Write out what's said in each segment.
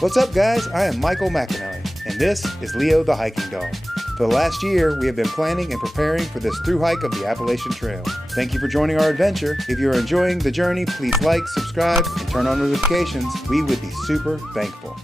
What's up, guys? I am Michael McInally, and this is Leo the Hiking Dog. For the last year, we have been planning and preparing for this through hike of the Appalachian Trail. Thank you for joining our adventure. If you're enjoying the journey, please like, subscribe, and turn on notifications. We would be super thankful.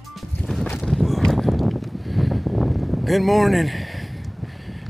Good morning.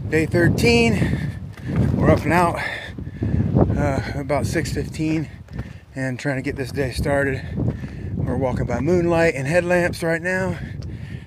Day 13. We're up and out uh, about 6.15 and trying to get this day started. We're walking by moonlight and headlamps right now.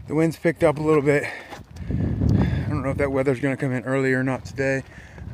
The wind's picked up a little bit. I don't know if that weather's going to come in early or not today.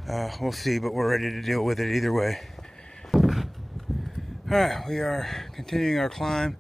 Uh, we'll see, but we're ready to deal with it either way. All right, we are continuing our climb.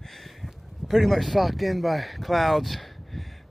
Pretty much socked in by clouds.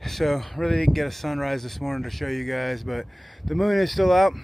So really didn't get a sunrise this morning to show you guys, but the moon is still out.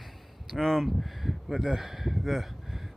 Um, but the, the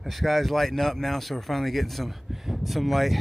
the sky's lighting up now, so we're finally getting some some light.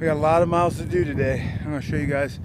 We got a lot of miles to do today. I'm gonna show you guys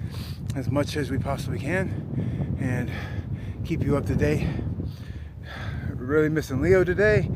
as much as we possibly can and keep you up to date. Really missing Leo today.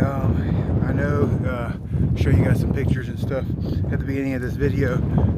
Um, I know, uh, show you guys some pictures and stuff at the beginning of this video,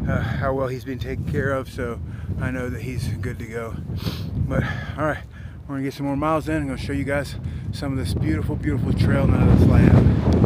uh, how well he's been taken care of, so I know that he's good to go. But, all right, we're gonna get some more miles in. I'm gonna show you guys some of this beautiful, beautiful trail now that's land.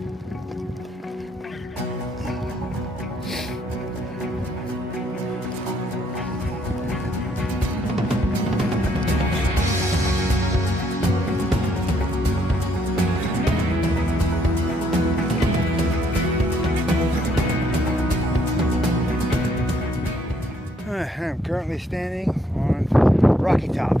Currently standing on Rocky Top,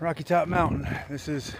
Rocky Top Mountain. This is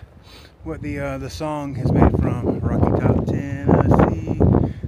what the uh, the song is made from. Rocky Top, Tennessee.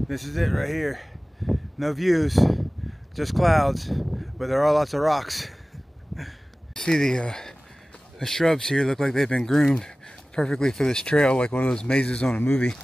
This is it right here. No views, just clouds, but there are lots of rocks. See the uh, the shrubs here look like they've been groomed perfectly for this trail, like one of those mazes on a movie.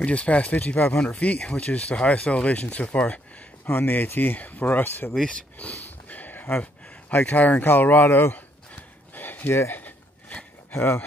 We just passed 5,500 feet, which is the highest elevation so far on the AT, for us at least. I've hiked higher in Colorado, yet. Oh,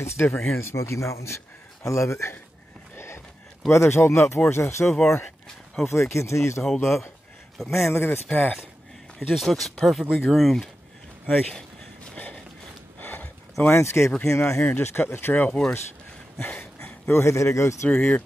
it's different here in the Smoky Mountains. I love it. The weather's holding up for us so far. Hopefully it continues to hold up. But man, look at this path. It just looks perfectly groomed. Like, the landscaper came out here and just cut the trail for us the way that it goes through here.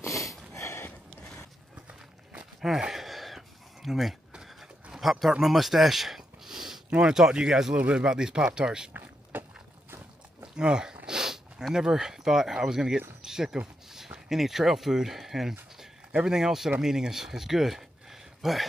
Let me Pop Tart my mustache. I want to talk to you guys a little bit about these Pop Tarts. Oh, I never thought I was going to get sick of any trail food, and everything else that I'm eating is, is good. But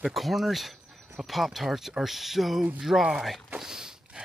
the corners of Pop Tarts are so dry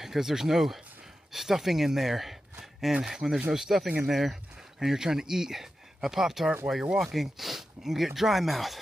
because there's no stuffing in there. And when there's no stuffing in there and you're trying to eat a Pop Tart while you're walking, you get dry mouth.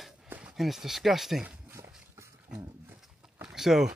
And it's disgusting. So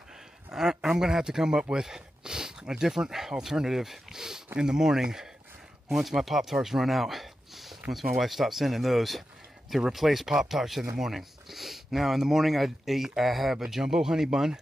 I, am going to have to come up with a different alternative in the morning once my Pop Tarts run out. Once my wife stops sending those to replace Pop Tarts in the morning. Now in the morning I eat, I have a jumbo honey bun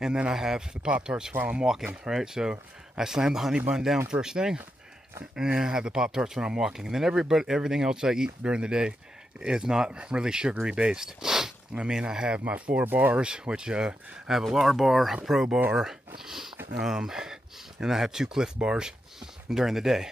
and then I have the Pop Tarts while I'm walking, right? So I slam the honey bun down first thing, and I have the Pop Tarts when I'm walking. And then every, everything else I eat during the day is not really sugary based. I mean, I have my four bars, which uh, I have a Larabar, a Pro bar, um, and I have two Clif bars during the day.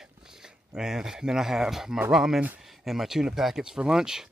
And then I have my ramen and my tuna packets for lunch.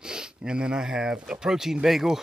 And then I have a protein bagel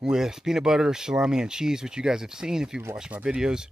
with peanut butter, salami, and cheese, which you guys have seen if you've watched my videos,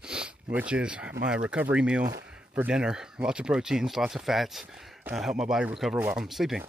which is my recovery meal for dinner. Lots of proteins, lots of fats, uh, help my body recover while I'm sleeping.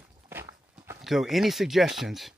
So any suggestions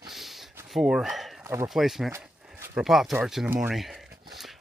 for a replacement for Pop-Tarts in the morning?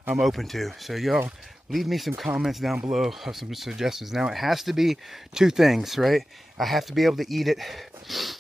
I'm open to. So y'all leave me some comments down below of some suggestions. Now it has to be two things, right? I have to be able to eat it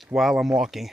while I'm walking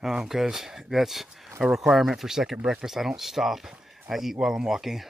because um, that's a requirement for second breakfast. I don't stop. I eat while I'm walking.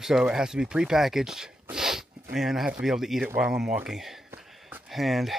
So it has to be pre-packaged and I have to be able to eat it while I'm walking. And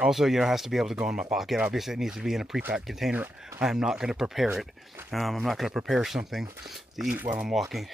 also, you know, it has to be able to go in my pocket. Obviously, it needs to be in a pre-packed container. I am not going to prepare it. Um, I'm not going to prepare something to eat while I'm walking.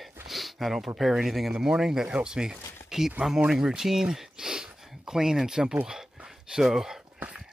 I don't prepare anything in the morning. That helps me keep my morning routine clean and simple. So,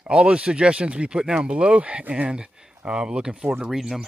all those suggestions be put down below, and uh, I'm looking forward to reading them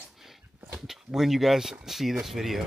when you guys see this video.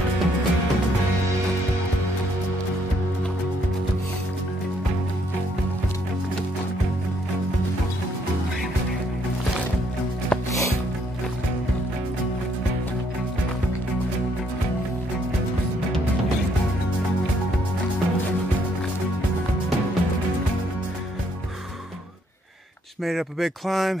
Made up a big climb.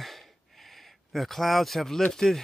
The clouds have lifted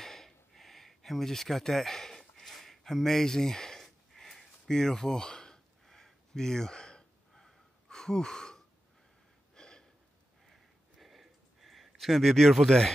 and we just got that amazing, beautiful view. Whew. It's gonna be a beautiful day.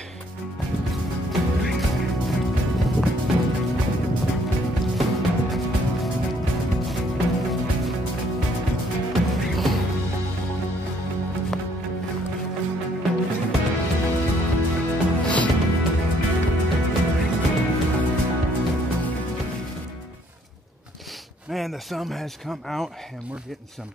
The sun has come out and we're getting some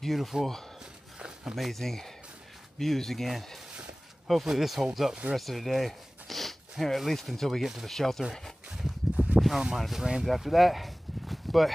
beautiful amazing views again. Hopefully this holds up for the rest of the day. Or at least until we get to the shelter. I don't mind if it rains after that but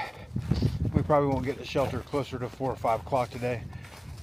we probably won't get to shelter closer to four or five o'clock today.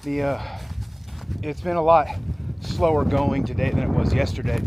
The uh it's been a lot slower going today than it was yesterday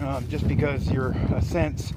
um, just because your ascents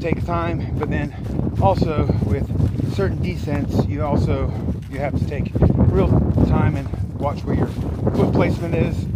take time but then also with certain descents, you also you have to take real time and watch where your foot placement is.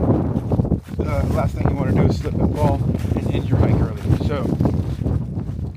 Uh, last thing you want to do is slip and fall and end your hike early. So,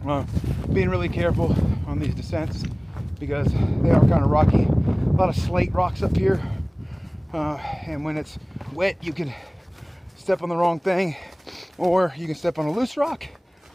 uh, being really careful on these descents because they are kind of rocky. A lot of slate rocks up here, uh, and when it's wet, you can step on the wrong thing, or you can step on a loose rock,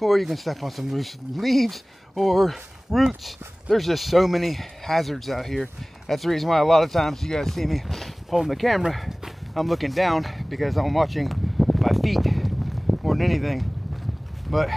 or you can step on some loose leaves, or roots. There's just so many hazards out here. That's the reason why a lot of times you guys see me holding the camera, I'm looking down because I'm watching my feet more than anything. But,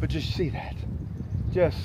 but just see that. Just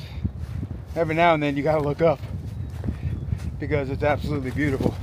every now and then you gotta look up because it's absolutely beautiful.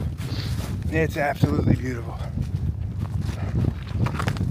It's absolutely beautiful.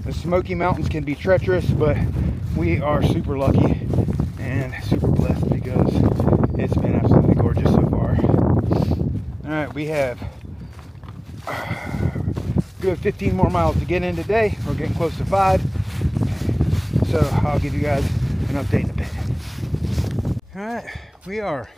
The Smoky Mountains can be treacherous, but we are super lucky and super blessed because it's been absolutely gorgeous so far. All right, we have good 15 more miles to get in today. We're getting close to five. So I'll give you guys an update in a bit. All right, we are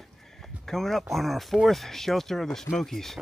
coming up on our fourth shelter of the Smokies.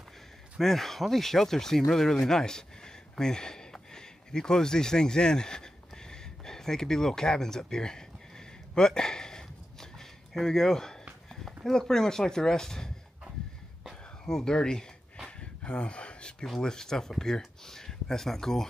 Man, all these shelters seem really, really nice. I mean, if you close these things in, they could be little cabins up here. But here we go. They look pretty much like the rest. A little dirty. Um, people lift stuff up here. That's not cool.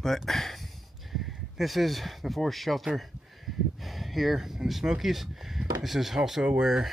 But this is the fourth shelter here in the Smokies. This is also where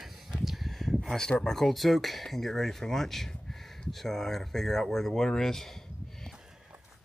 I start my cold soak and get ready for lunch. So I gotta figure out where the water is.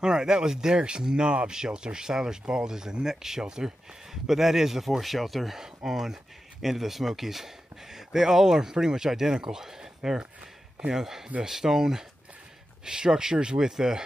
All right, that was Derrick's Knob shelter. Siler's Bald is the next shelter, but that is the fourth shelter on into the Smokies. They all are pretty much identical. They're, you know, the stone structures with the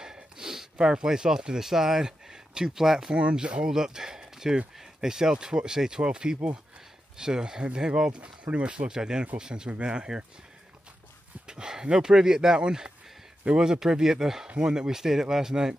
fireplace off to the side, two platforms that hold up to, they sell, tw say 12 people. So they've all pretty much looked identical since we've been out here. No privy at that one. There was a privy at the one that we stayed at last night.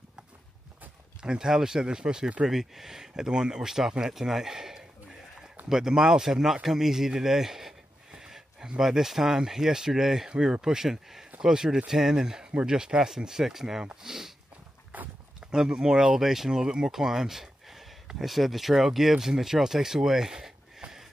And Tyler said there's supposed to be a privy at the one that we're stopping at tonight. But the miles have not come easy today. By this time yesterday, we were pushing closer to 10 and we're just passing 6 now. A little bit more elevation, a little bit more climbs. They said the trail gives and the trail takes away.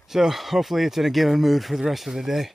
So hopefully it's in a given mood for the rest of the day.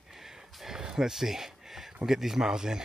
Let's see. We'll get these miles in.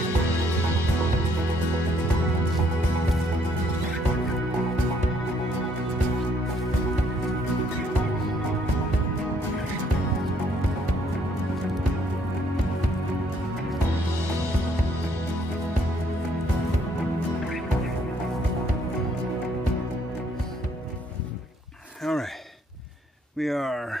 We are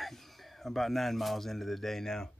about nine miles into the day now.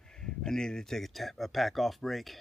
I needed to take a, a pack off break.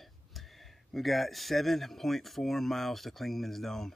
We got 7.4 miles to Clingman's Dome.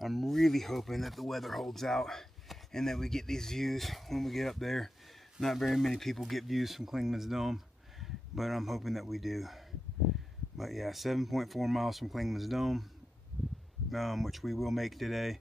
I'm really hoping that the weather holds out and that we get these views when we get up there. Not very many people get views from Clingman's Dome, but I'm hoping that we do. But yeah, 7.4 miles from Clingman's Dome, um, which we will make today.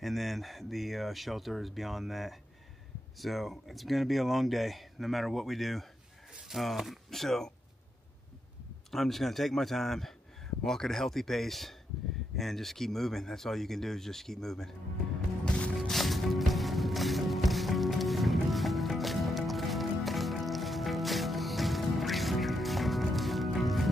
And then the uh, shelter is beyond that. So it's going to be a long day, no matter what we do. Um, so I'm just going to take my time, walk at a healthy pace, and just keep moving. That's all you can do is just keep moving.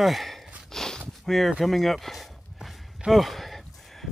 All right, we are coming up, oh,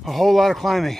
a whole lot of climbing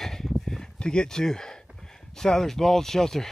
to get to Siler's Bald Shelter.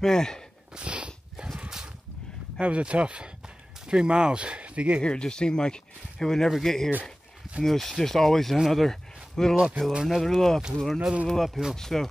Man, that was a tough three miles to get here. It just seemed like it would never get here. And there was just always another little uphill or another little uphill or another little uphill. So,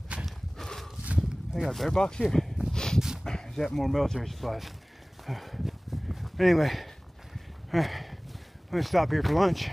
I got a bear box here. Is that more military supplies? Anyway, I'm gonna stop here for lunch,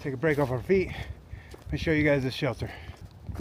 take a break off our feet, and show you guys the shelter.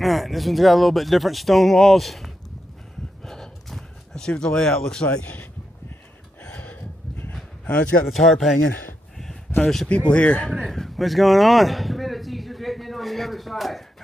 All right, this one's got a little bit different stone walls. Let's see what the layout looks like. Uh, it's got the tarp hanging. Uh, there's some people here. What's going on?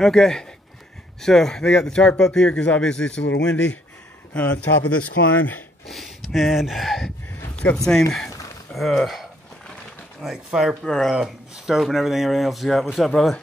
Okay, so they got the tarp up here because obviously it's a little windy. Uh, top of this climb, and it's got the same uh, like fire or uh, stove and everything. Everything else you got. What's up, brother?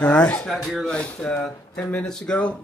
You all I right? just got here like uh, 10 minutes ago.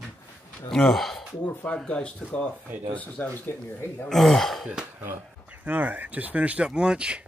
Uh, Oh. Four or five guys took off just as I was getting here. Hey, how Oh. All right, just finished up lunch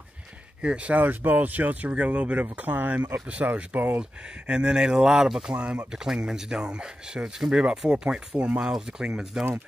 here at Siler's Bald Shelter. We got a little bit of a climb up to Siler's Bald, and then a lot of a climb up to Clingman's Dome. So it's going to be about 4.4 miles to Clingman's Dome.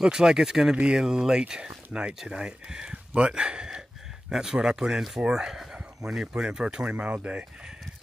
Looks like it's going to be a late night tonight, but that's what I put in for when you put in for a 20 mile day.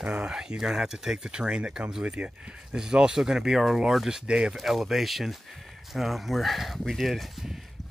Uh, you're going to have to take the terrain that comes with you. This is also going to be our largest day of elevation, uh, where we did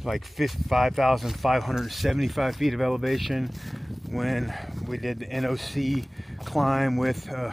like 5,575 feet of elevation when we did the NOC climb with uh,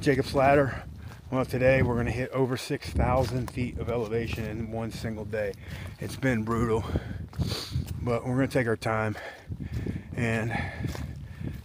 Jacob's Ladder. Well, today we're gonna hit over 6,000 feet of elevation in one single day. It's been brutal, but we're gonna take our time and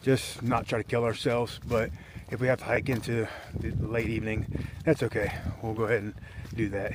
just not try to kill ourselves. But if we have to hike into the late evening, that's okay. We'll go ahead and do that.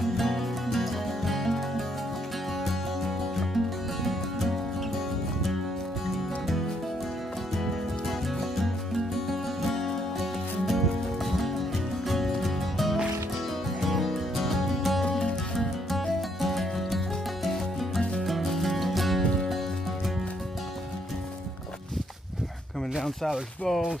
Down Siler's Falls.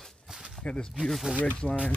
Got this beautiful ridge line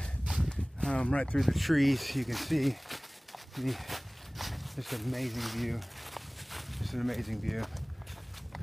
um, right through the trees. You can see the just amazing view. Just an amazing view.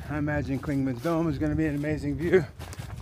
I imagine Clingman's Dome is going to be an amazing view,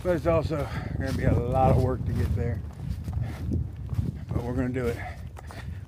but it's also going to be a lot of work to get there. But we're going to do it.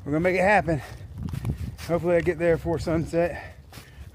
We're going to make it happen. Hopefully I get there before sunset.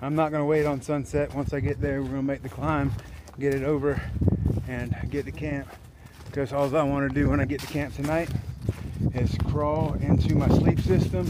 I'm not going to wait on sunset. Once I get there, we're going to make the climb, get it over, and get to camp because all I want to do when I get to camp tonight is crawl into my sleep system,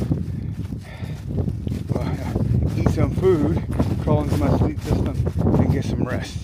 uh, eat some food, crawl into my sleep system, and get some rest.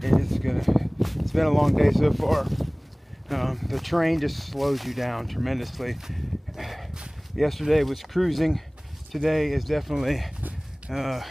It's gonna. It's been a long day so far. Um, the train just slows you down tremendously. Yesterday was cruising. Today is definitely uh,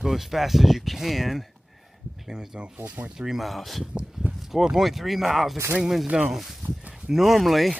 go as fast as you can. Clingman's Dome 4.3 miles. 4.3 miles to Clingman's Dome. Normally,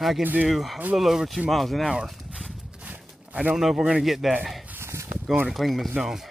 I can do a little over two miles an hour. I don't know if we're gonna get that going to Clingman's Dome.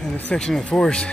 And the section of the forest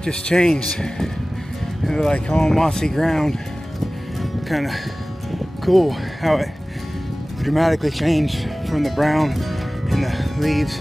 just changed into like all mossy ground. Kind of cool how it dramatically changed from the brown and the leaves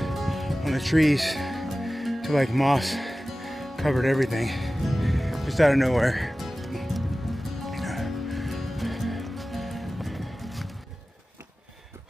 on the trees to like moss covered everything just out of nowhere.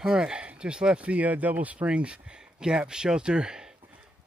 All right, just left the uh, Double Springs Gap shelter.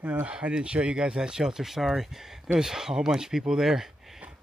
Uh, I didn't show you guys that shelter, sorry. There was a whole bunch of people there.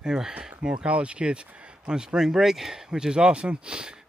They were more college kids on spring break, which is awesome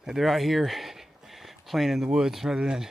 that they're out here playing in the woods rather than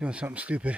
doing something stupid.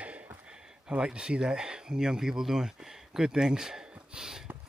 I like to see that when young people doing good things.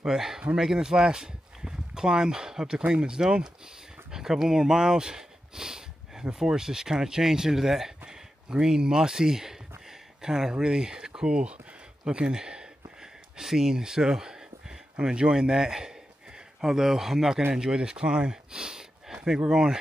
But we're making this last climb up to Clingman's Dome. A couple more miles. The forest just kind of changed into that green, mossy, kind of really cool looking scene. So I'm enjoying that. Although I'm not going to enjoy this climb. I think we're going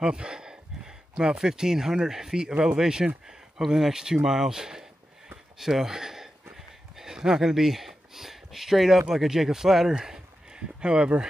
up about 1500 feet of elevation over the next two miles. So it's not going to be straight up like a Jacob's ladder. However,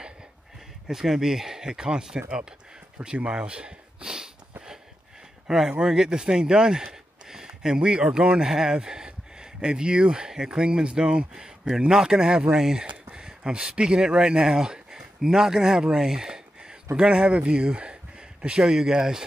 it's going to be a constant up for two miles. All right, we're going to get this thing done and we are going to have a view at Clingman's Dome. We are not going to have rain. I'm speaking it right now. Not going to have rain. We're going to have a view to show you guys.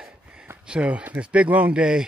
So this big long day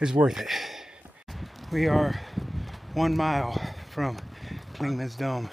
is worth it. We are one mile from Clingman's Dome.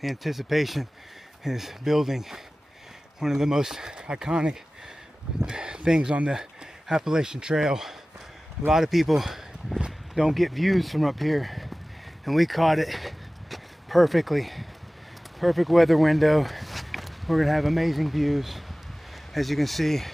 The anticipation is building one of the most iconic things on the Appalachian Trail. A lot of people don't get views from up here, and we caught it perfectly. Perfect weather window. We're gonna have amazing views, as you can see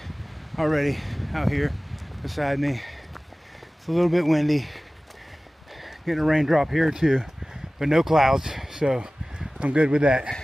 already out here beside me. It's a little bit windy. Getting a raindrop here too, but no clouds, so I'm good with that.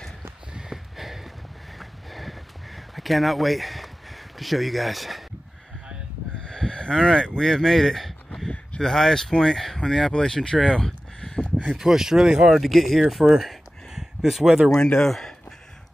I cannot wait to show you guys. All right, we have made it to the highest point on the Appalachian Trail. We pushed really hard to get here for this weather window.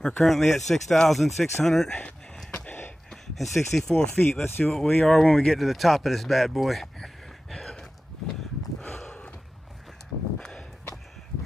We're currently at 6,664 feet. Let's see what we are when we get to the top of this bad boy.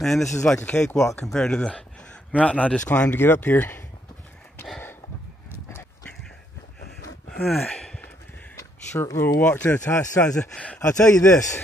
Man, this is like a cakewalk compared to the mountain I just climbed to get up here. Alright. Short little walk to the top side. I'll tell you this.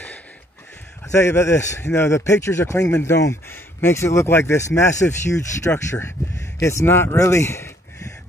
I'll tell you about this. You know, the pictures of Clingman Dome makes it look like this massive, huge structure. It's not really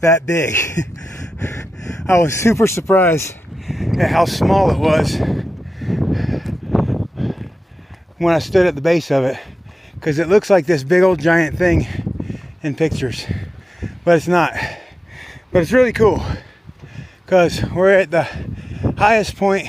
that big. I was super surprised at how small it was when I stood at the base of it because it looks like this big old giant thing in pictures, but it's not. But it's really cool because we're at the highest point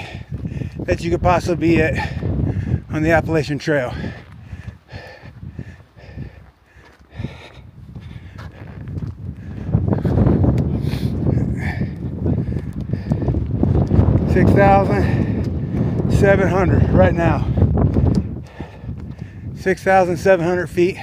that you could possibly be at on the Appalachian Trail. Six thousand seven hundred right now. 6,700 feet.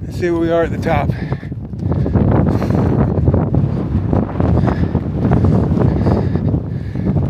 Let's see where we are at the top.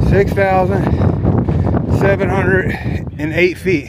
Six thousand seven hundred and eight feet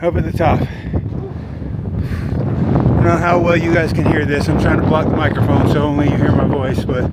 up at the top. I don't know how well you guys can hear this. I'm trying to block the microphone so only you hear my voice, but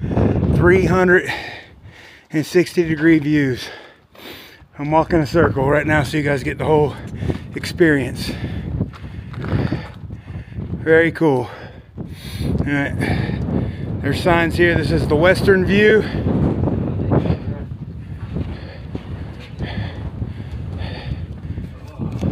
360 degree views. I'm walking a circle right now so you guys get the whole experience. Very cool. All right. There's signs here. This is the western view.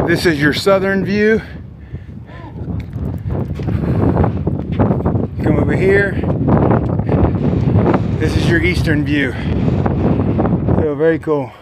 This is your southern view. Come over here. This is your eastern view. So very cool.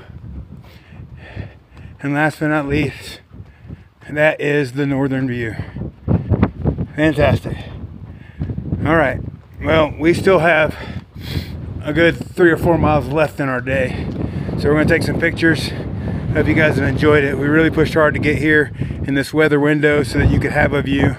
And last but not least, that is the northern view. Fantastic. All right. Well, we still have a good three or four miles left in our day. So we're going to take some pictures. Hope you guys have enjoyed it. We really pushed hard to get here in this weather window so that you could have a view.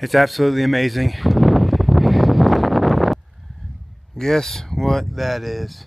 It's absolutely amazing. Guess what that is?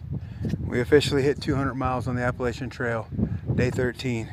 We officially hit 200 miles on the Appalachian Trail, day 13.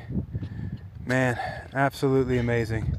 Man, absolutely amazing.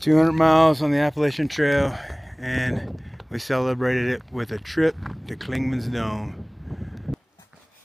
200 miles on the Appalachian Trail, and we celebrated it with a trip to Clingman's Dome.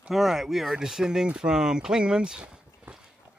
All right, we are descending from Clingman's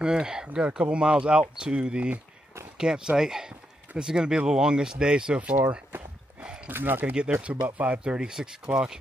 Uh, we've got a couple miles out to the campsite. This is going to be the longest day so far. We're not going to get there till about 5:30, 6 o'clock,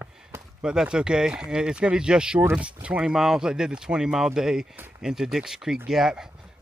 but that's okay. It's going to be just short of 20 miles. I did the 20 mile day into Dicks Creek Gap.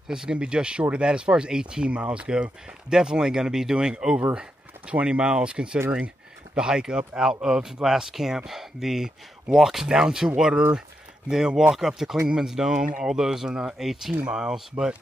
This is going to be just short of that. As far as 18 miles go, definitely going to be doing over 20 miles considering the hike up out of last camp, the walks down to water, the walk up to Clingman's Dome. All those are not 18 miles, but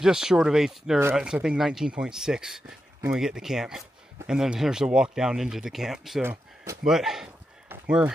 just short of eight. There, uh, it's I think 19.6 when we get to camp, and then there's a walk down into the camp. So, but we're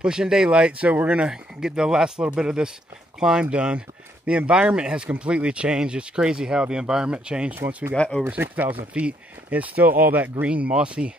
pushing daylight, so we're gonna get the last little bit of this climb done the environment has completely changed. It's crazy how the environment changed once we got over 6,000 feet. It's still all that green, mossy,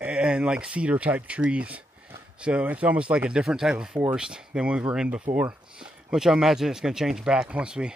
and like cedar type trees. So it's almost like a different type of forest than we were in before, which I imagine it's going to change back once we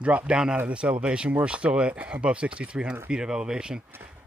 drop down out of this elevation. We're still at above 6,300 feet of elevation,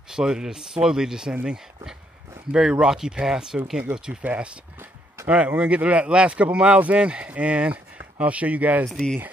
slowly, slowly descending. Very rocky path, so we can't go too fast. All right, we're going to get the last couple miles in, and I'll show you guys the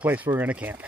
place where we're going to camp.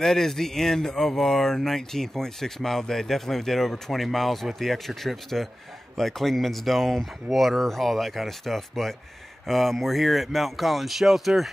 That is the end of our 19.6 mile day. Definitely did over 20 miles with the extra trips to like Clingman's Dome, water, all that kind of stuff. But um, we're here at Mount Collins Shelter.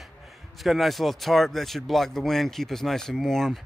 It's got a nice little tarp that should block the wind, keep us nice and warm.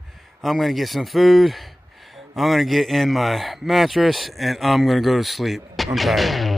I'm gonna get some food. I'm gonna get in my mattress and I'm gonna go to sleep. I'm tired.